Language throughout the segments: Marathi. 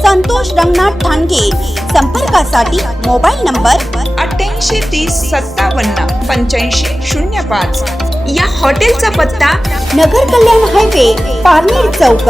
संतोष रंगनाथ ठाणगे. संपर्कासाठी मोबाईल नंबर अठ्ठ्याऐंशी तीस सत्तावन्न पंच्याऐंशी शून्य पाच. या हॉटेलचा पत्ता नगर कल्याण हायवे पारनेर चौक.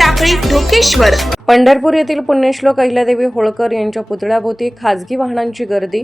टाकळी ढोकेश्वर. पंढरपूर येथील पुण्यश्लोक अहिल्यादेवी होळकर यांच्या पुतळ्याभोवती खाजगी वाहनांची गर्दी.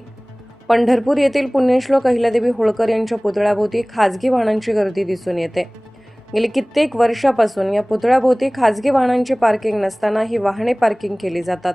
पंढरपूर येथील पुण्यश्लोक अहिल्यादेवी होळकर यांच्या पुतळ्याभोवती खाजगी वाहनांची गर्दी दिसून येते. गेली कित्येक वर्षापासून या पुतळ्याभोवती खाजगी वाहनांची पार्किंग नसताना ही वाहने पार्किंग केली जातात.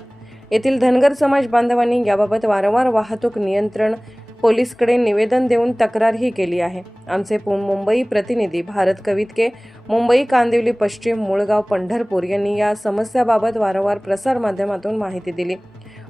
येथील धनगर समाज बांधवांनी याबाबत वारंवार वाहतूक नियंत्रण पोलीसकडे निवेदन देऊन तक्रारही केली आहे. आमचे पु- मुंबई प्रतिनिधी भारत कवितके मुंबई कांदिवली पश्चिम मुळगाव पंढरपूर यांनी या समस्याबाबत वारंवार प्रसारमाध्यमातून माहिती दिली.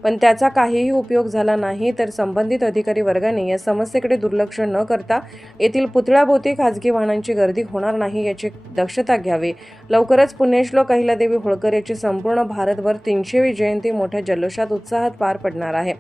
पण त्याचा काहीही उपयोग झाला नाही तर संबंधित अधिकारी वर्गाने या समस्येकडे दुर्लक्ष न करता येथील पुतळ्याभोवती खाजगी वाहनांची गर्दी होणार नाही याची दक्षता घ्यावी. लवकरच पुण्यश्लोक अहिलादेवी होळकर याची संपूर्ण भारतभर तीनशेवी जयंती मोठ्या जल्लोषात उत्साहात पार पडणार आहे.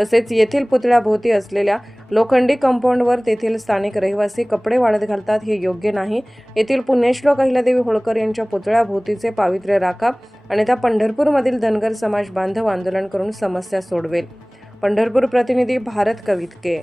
तसेच येथील पुतळ्याभोवती असलेल्या लोखंडी कंपाऊंडवर तेथील स्थानिक रहिवासी कपडे वाळत घालतात हे योग्य नाही. येथील पुण्यश्लोक अहिल्यादेवी होळकर यांच्या पुतळ्याभोवतीचे पावित्र्य राखा आणि त्या पंढरपूरमधील धनगर समाज बांधव आंदोलन करून समस्या सोडवेल. पंढरपूर प्रतिनिधी भारत कवितके.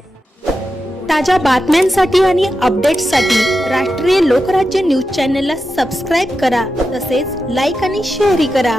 ताज्या बातम्यांसाठी आणि अपडेट्ससाठी राष्ट्रीय लोकराज्य न्यूज चॅनलला सबस्क्राईब करा तसेच लाईक आणि शेअरही करा.